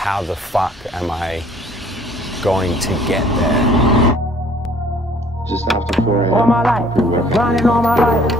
how the fuck am I going to get there? Just after 4 a.m. all my life, grinding all my life,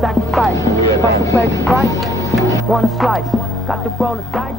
sacrifice, hustle, pay the price, want a slice, got to roll the dice.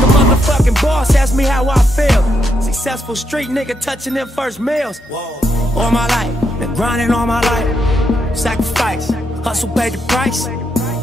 The motherfucking boss asked me how I feel. Successful street nigga touching them first meals. All my life, been grinding all my life, sacrifice, hustle, pay the price,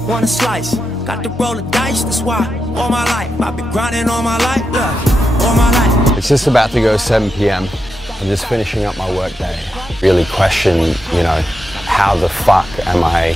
want a slice, got to roll the dice. That's why all my life, I've been grinding all my life, look, all my life. It's just about to go 7 p.m. I'm just finishing up my workday. Really question, you know, how the fuck am I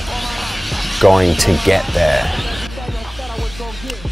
going to get there?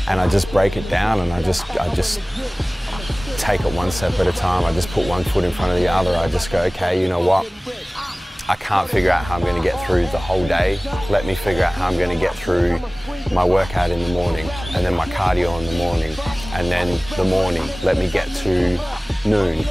And I just break it down and I just, I just take it one step at a time. I just put one foot in front of the other. I just go, okay, you know what? I can't figure out how I'm going to get through the whole day. Let me figure out how I'm going to get through my workout in the morning and then my cardio in the morning and then the morning. Let me get to noon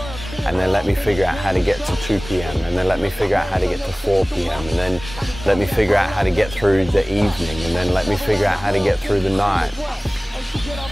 and then let me figure out how to get to 2 p.m. and then let me figure out how to get to 4 p.m. and then let me figure out how to get through the evening and then let me figure out how to get through the night.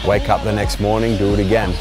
Wake up the next morning, do it again.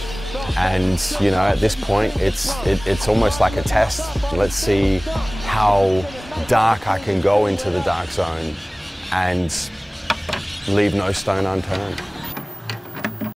And you know, at this point, it's it, it's almost like a test. Let's see how dark I can go into the dark zone and leave no stone unturned.